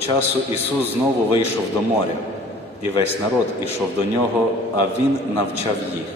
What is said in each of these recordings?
часу Ісус знову вийшов до моря, і весь народ ішов до нього, а Він навчав їх.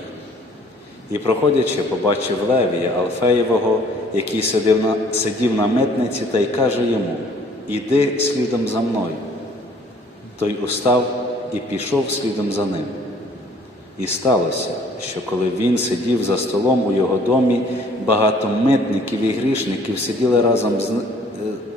І, проходячи, побачив Левія Алфеєвого, який сидів на, сидів на митниці, та й каже йому: Іди слідом за мною. Той устав і пішов слідом за ним. І сталося, що коли він сидів за столом у його домі, багато митників і грішників сиділи разом з, е,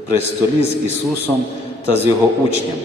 при столі з Ісусом та з його учнями,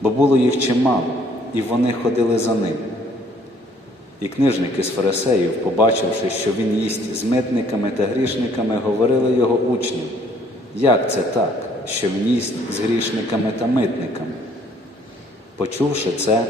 бо було їх чимало, і вони ходили за ним. І книжники з фарисеїв, побачивши, що він їсть з митниками та грішниками, говорили його учням, як це так, що він їсть з грішниками та митниками? Почувши це,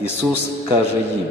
Ісус каже їм: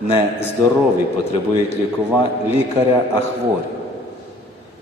не здорові потребують лікува... лікаря, а хворі.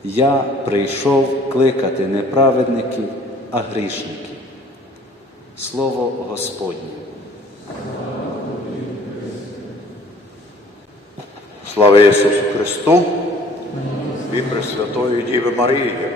Я прийшов кликати не праведників, а грішників. Слово Господнє. Слава Ісусу Христу і Пресвятої Діви Марії.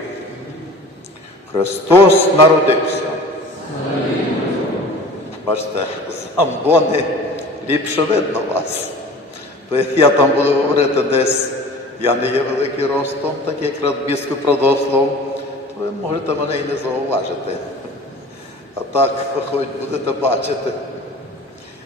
Христос народився. Бачите, з ліпше видно вас. То я там буду говорити десь, я не є великий ростом, так як радбіску продослов, то ви можете мене і не зауважити. А так, хоч будете бачити.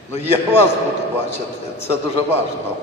Ну, я вас буду бачити, це дуже важливо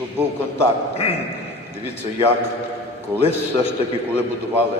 щоб був контакт. Дивіться, як колись все ж таки, коли будували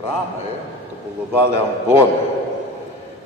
храми, то будували амбони.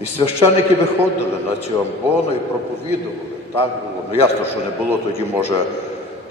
І священники виходили на цю амбону і проповідували. Так було. Ну ясно, що не було тоді, може,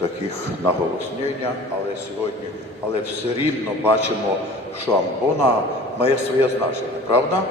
таких наголоснення, але сьогодні, але все рівно бачимо, що амбона має своє значення, правда?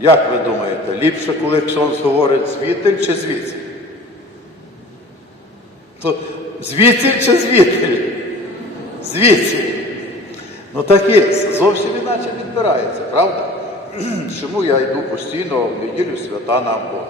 Як ви думаєте, ліпше, коли Ксьонс говорить звітель чи звідси? Звідси чи звідти? Звідси. Ну так є, зовсім іначе відбирається, правда? Чому я йду постійно в неділю свята на Амбон?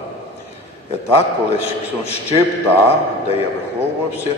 І так, коли щип, та, де я виховувався,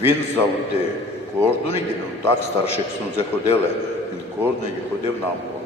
він завжди кожну неділю, так, старші ксунзи ходили, він кожну неділю ходив на Амбон.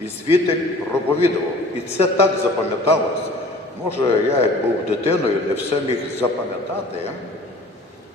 І звідти проповідував. І це так запам'яталося. Може, я як був дитиною, не все міг запам'ятати,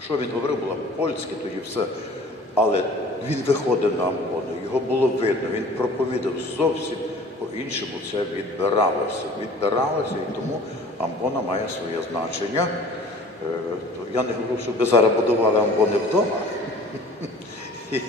що він говорив, було польське тоді все. Але він виходив на амбону, його було видно, він проповідав зовсім по-іншому це відбиралося. Відбиралося, і тому амбона має своє значення. Е, Я не говорю, щоб зараз будували амбони вдома.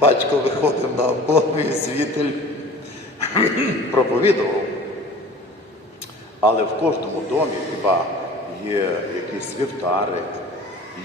Батько виходив на амбону і звітель проповідував. Але в кожному домі хіба є якийсь вівтарик,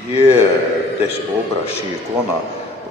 є десь образ чи ікона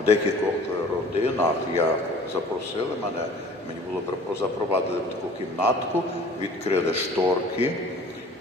в декількох родинах. Я запросили мене, мені було запровадили в таку кімнатку, відкрили шторки,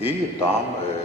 і там е,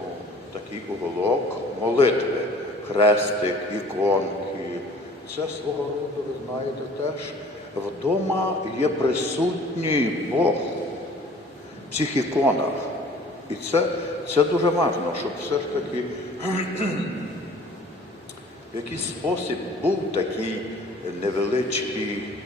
о, такий уголок молитви, хрестик, іконки. Це свого роду, ви знаєте, теж вдома є присутній Бог в цих іконах. І це, це дуже важливо, щоб все ж таки в якийсь спосіб був такий невеличкий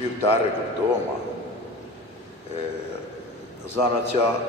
вівтарик вдома. Е, зараз ця, е,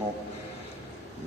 ну,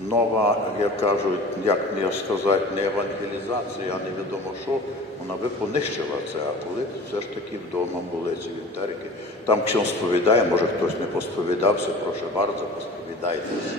нова, як кажуть, як не сказати, не евангелізація, а невідомо що, вона би понищила це. А коли все ж таки вдома були ці вівтерики, там ксьон сповідає, може хтось не посповідався, прошу bardzo, посповідайтеся.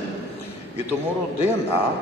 І тому родина,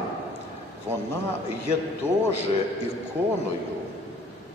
вона є теж іконою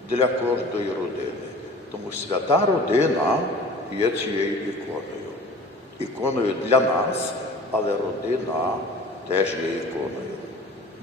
для кожної родини. Тому свята родина є цією іконою. Іконою для нас, але родина теж є іконою.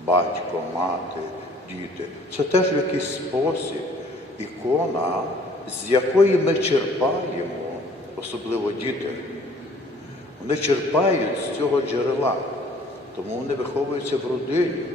Батько, мати, діти. Це теж в якийсь спосіб ікона, з якої ми черпаємо, особливо діти. Вони черпають з цього джерела, тому вони виховуються в родині.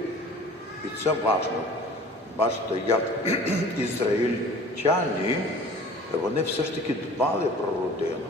І це важливо. Бачите, як ізраїльтяні, вони все ж таки дбали про родину.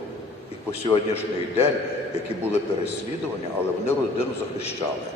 І по сьогоднішній день, які були переслідування, але вони родину захищали.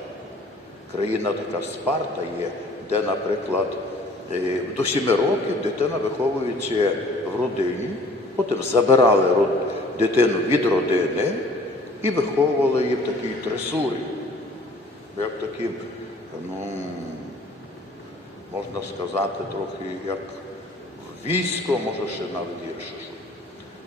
Країна така Спарта є, де, наприклад, е, до 7 років дитина виховується в родині, потім забирали дитину від родини і виховували її в такій тресурі. Як такі, ну, можна сказати, трохи як військо, може ще навіть що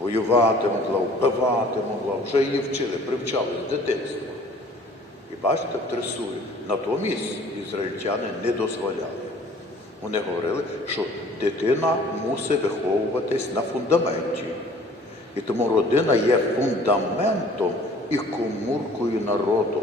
Воювати могла, вбивати могла, вже її вчили, привчали з дитинства. І бачите, в. Натомість ізраїльтяни не дозволяли. Вони говорили, що дитина мусить виховуватись на фундаменті. І тому родина є фундаментом і комуркою народу.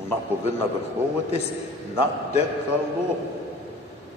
Вона повинна виховуватись на декалогу.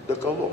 Декалогу.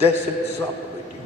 Десять заповідей.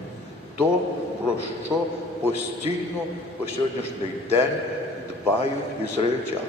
То, про що постійно по сьогоднішній день дбають ізраїльтяни.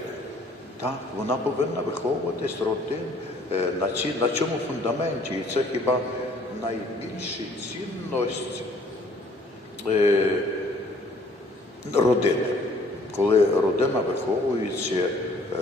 Так, вона повинна виховуватись родин е, на, ці, на цьому фундаменті. І це хіба найбільша цінність е, родини. Коли родина виховується е,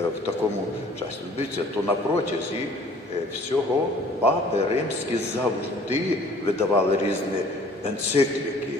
в такому часі. Дивіться, то на протязі е, всього папи римські завжди видавали різні енцикліки,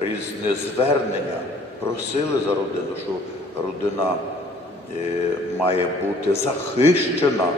різні звернення, просили за родину, що родина е, має бути захищена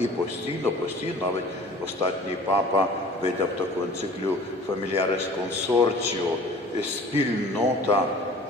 і постійно, постійно, навіть останній папа видав таку енциклю Consortio, е, спільнота,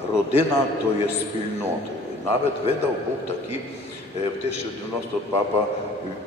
родина то є спільнота. І навіть видав був такий е, в 1090 папа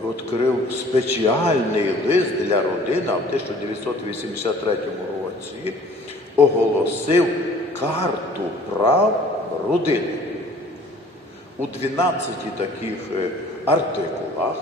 відкрив спеціальний лист для родини, в 1983 році оголосив карту прав родини. У 12 таких е, артикулах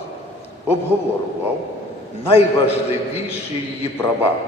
обговорював найважливіші її права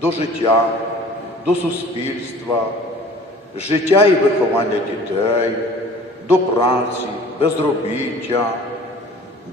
до життя, до суспільства, життя і виховання дітей, до праці, безробіття,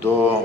до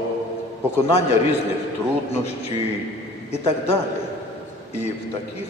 поконання різних труднощів і так далі. І в таких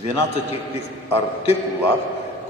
12 тих артикулах,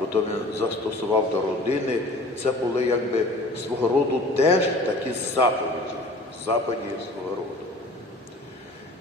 які він застосував до родини, це були якби свого роду теж такі заповіді, заповіді свого роду.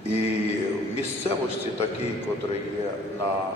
І в місцевості такій, котра є на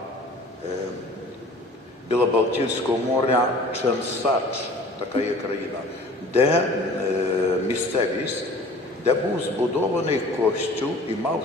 е, Білобалтійського моря Ченсач, така є країна, де е, місцевість, де був збудований костюм і мав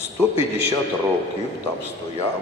150 років, там стояв.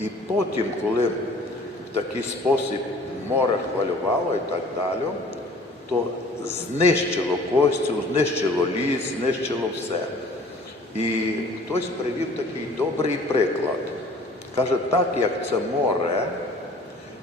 І потім, коли в такий спосіб море хвилювало і так далі, то знищило костюм, знищило ліс, знищило все. І хтось привів такий добрий приклад. Каже, так як це море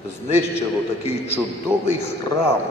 знищило такий чудовий храм,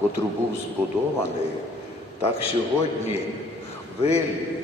котрий був збудований, так сьогодні хвилі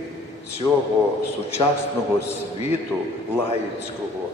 цього сучасного світу лаїцького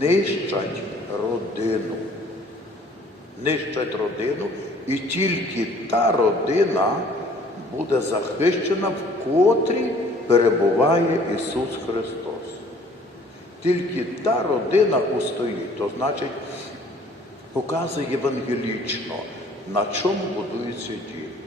нищать родину. Нищать родину, і тільки та родина буде захищена, в котрій перебуває Ісус Христос. Тільки та родина устоїть, то значить показує євангелічно, на чому будується дім.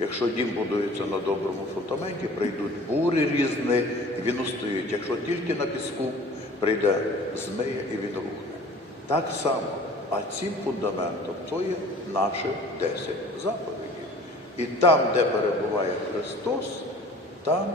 Якщо дім будується на доброму фундаменті, прийдуть бурі різні, він устоїть. Якщо тільки на піску прийде змія і він рухне. Так само А цим фундаментом то є наші 10 заповідей. І там, де перебуває Христос, там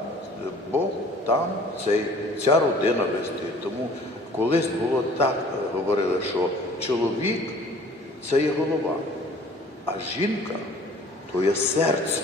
Бог, там цей, ця родина вести. Тому колись було так, говорили, що чоловік це є голова, а жінка то є серце.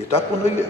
І так воно є.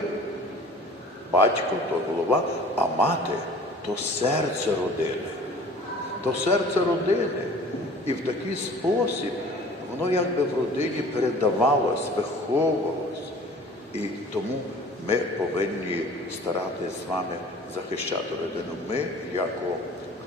Батько то голова, а мати то серце родини. То серце родини. І в такий спосіб воно якби в родині передавалось, виховувалось. І тому ми повинні старатися з вами захищати родину. Ми, як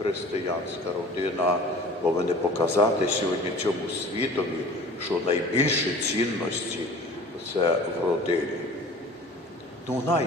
християнська родина, повинні показати сьогодні цьому світові, що найбільші цінності це в родині. Ну, вона.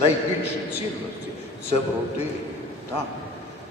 Найбільші цінності це в родині. Так.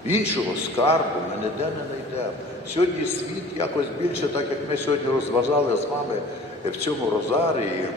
Іншого скарбу ми ніде не знайдемо. Сьогодні світ якось більше, так як ми сьогодні розважали з вами в цьому розарії.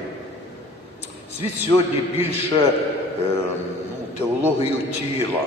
Світ сьогодні більше е, ну, теологію тіла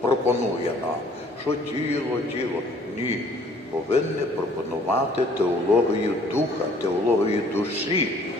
пропонує нам. Що тіло, тіло? Ні. Повинні пропонувати теологію духа, теологію душі.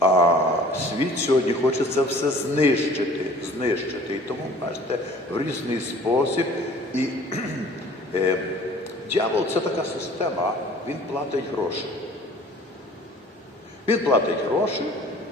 А світ сьогодні хоче це все знищити, знищити. І тому, бачите, в різний спосіб. І е, дьявол це така система, він платить гроші. Він платить гроші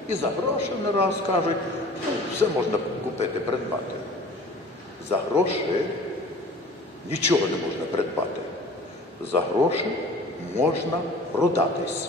і за гроші не раз кажуть, ну, все можна купити, придбати. За гроші нічого не можна придбати. За гроші можна продатись.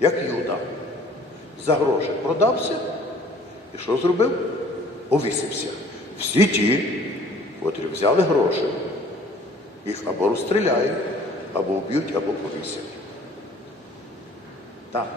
Як Юда. За гроші продався і що зробив? Повісився. Всі ті, котрі взяли гроші, їх або розстріляють, або вб'ють, або повісять. Так,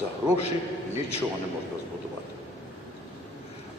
за гроші нічого не можна збудувати.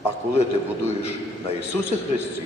А коли ти будуєш на Ісусі Христі,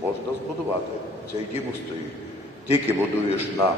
можна збудувати. Цей дім стоїть. Тільки будуєш на,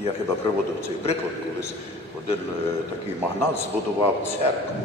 я хіба приводив цей приклад, колись один е, такий магнат збудував церкву.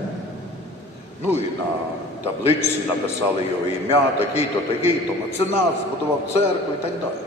Ну і на табличці написали його ім'я, такий-то, такий-то, меценат, збудував церкву і так далі.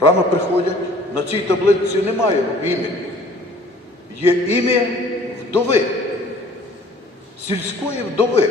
Рано приходять, на цій таблиці немає імені. Є ім'я вдови, сільської вдови.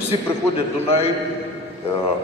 Всі приходять до неї, «Е,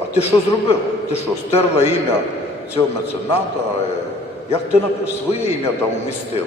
а ти що зробив? Ти що, стерла ім'я цього мецената? Е, Як ти своє ім'я там умістила?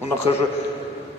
Вона каже,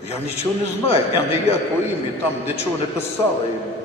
я нічого не знаю, я ніякого ім'я там нічого не писала. І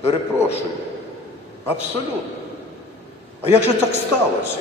перепрошую. Абсолютно. А як же так сталося?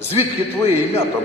Звідки твоє ім'я там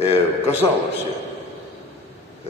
е, вказалося?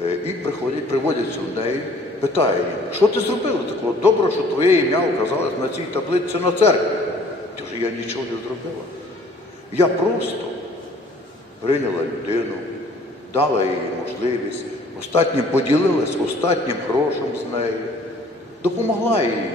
Е, І приходять, приводять до неї, питає її, що ти зробила такого доброго, що твоє ім'я оказалось на цій таблиці на церкві? Каже, я нічого не зробила. Я просто прийняла людину, дала їй можливість, остатнім поділилась остатнім грошем з нею, допомогла їй.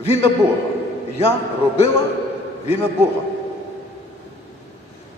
В ім'я Бога. Я робила в ім'я Бога.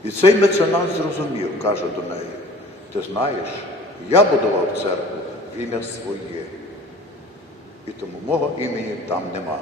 І цей меценат зрозумів, каже до неї, ти знаєш, я будував церкву в ім'я своє. І тому мого імені там нема.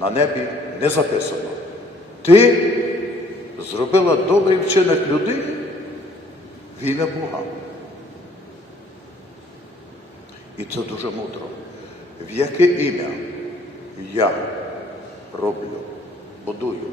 На небі не записано. Ти зробила добрий вчинок людини в ім'я Бога. І це дуже мудро. В яке ім'я я роблю, будую,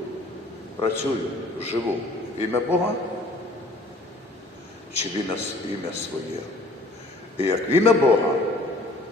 працюю, живу в ім'я Бога чи в ім'я, своє? І як в ім'я Бога,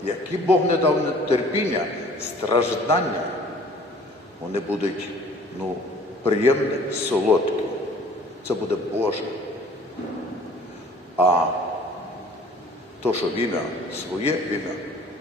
які Бог не дав терпіння, страждання, вони будуть ну, приємні, солодкі. Це буде Боже. А то, що в ім'я своє ім'я,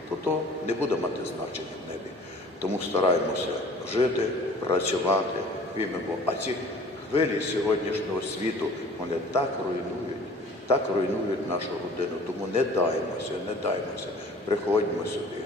то то не буде мати значення в небі. Тому стараємося жити, працювати в ім'я Бога. А ці хвилі сьогоднішнього світу, вони так руйнують, так руйнують нашу родину. Тому не даймося, не даймося. Приходьмо сюди.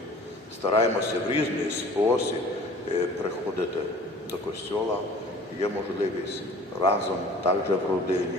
Стараємося в різний спосіб е, приходити до костьола. Є можливість разом, також в родині.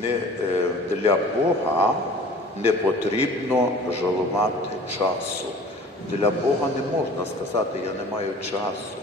Не, е, для Бога не потрібно жалувати часу. Для Бога не можна сказати, я не маю часу.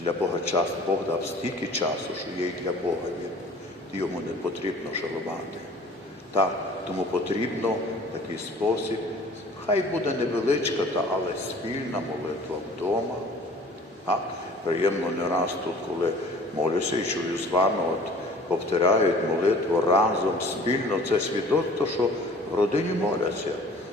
для Бога час, Бог дав стільки часу, що є і для Бога йому не потрібно шарувати. Так, тому потрібно такий спосіб. Хай буде невеличка, та, але спільна молитва вдома. А приємно не раз тут, коли молюся і чую з вами, от повторяють молитву разом, спільно. Це свідоцтво, що в родині моляться.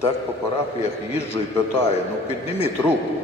Так по парафіях їжджу і питаю, ну підніміть руку,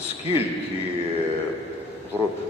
скільки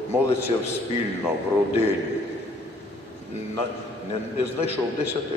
молиться спільно в родині. Не, знайшов десяти.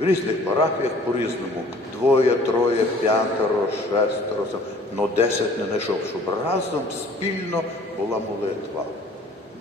В різних парафіях по-різному. Двоє, троє, п'ятеро, шестеро, но десять не знайшов, щоб разом спільно була молитва.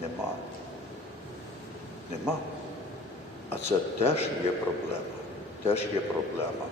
Нема. Нема. А це теж є проблема. Теж є проблема.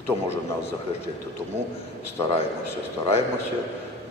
Хто може нас захистити? Тому стараємося, стараємося,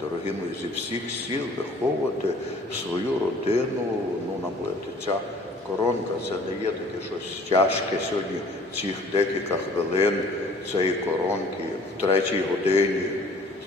дорогі мої, зі всіх сіл виховувати свою родину ну, на молитві. Ця коронка це не є таке щось тяжке сьогодні, цих декілька хвилин цієї коронки в третій годині.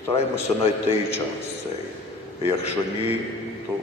Стараємося знайти час цей. Якщо ні, то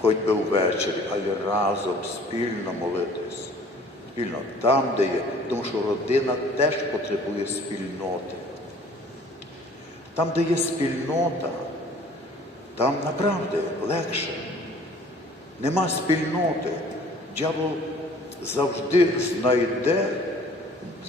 хоч би ввечері, але разом спільно молитись. Спільно там, де є. Тому що родина теж потребує спільноти. Там, де є спільнота, там направді легше. Нема спільноти. Дьявол завжди знайде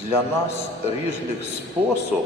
для нас різних способ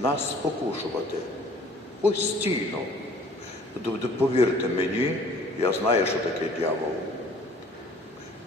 нас спокушувати. Постійно. Повірте мені, я знаю, що таке дьявол.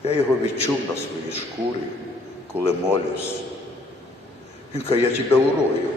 Я його відчув на своїй шкурі, коли молюсь. Він каже, я тебе урою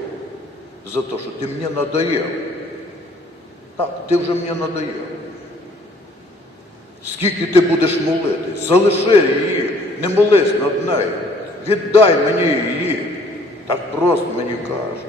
за те, що ти мені надоїв. Так, ти вже мені надоїв. Скільки ти будеш молитись? Залиши її, не молись над нею. Віддай мені її. Так просто мені каже.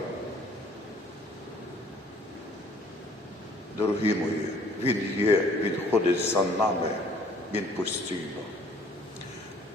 Дорогі мої, він є, він ходить за нами, він постійно.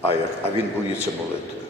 А, як, а він боїться молитви.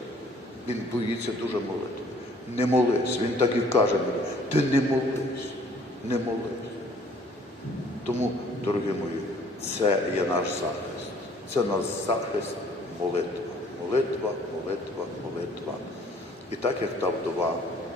Він боїться дуже молитви. Не молись. Він так і каже мені, ти не молись, не молись. Тому, дорогі мої, це є наш захист. Це наш захист молитва. Молитва, молитва, молитва. І так як та вдова,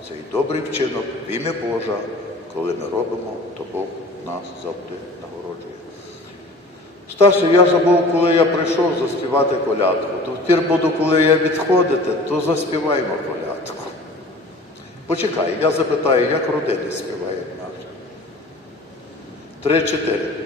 цей добрий вчинок в ім'я Божа, коли ми робимо, то Бог нас завжди нагороджує. Стасю, я забув, коли я прийшов заспівати колядку. Тепер буду, коли я відходити, то заспіваємо колядку. Почекай, я запитаю, як родини співають наші. Три-чотири.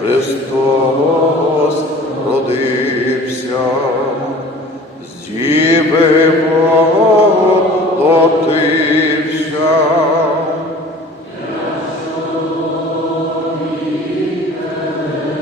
Христос родився, з діви воплотився.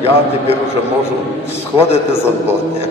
Я тепер вже можу сходити за доня.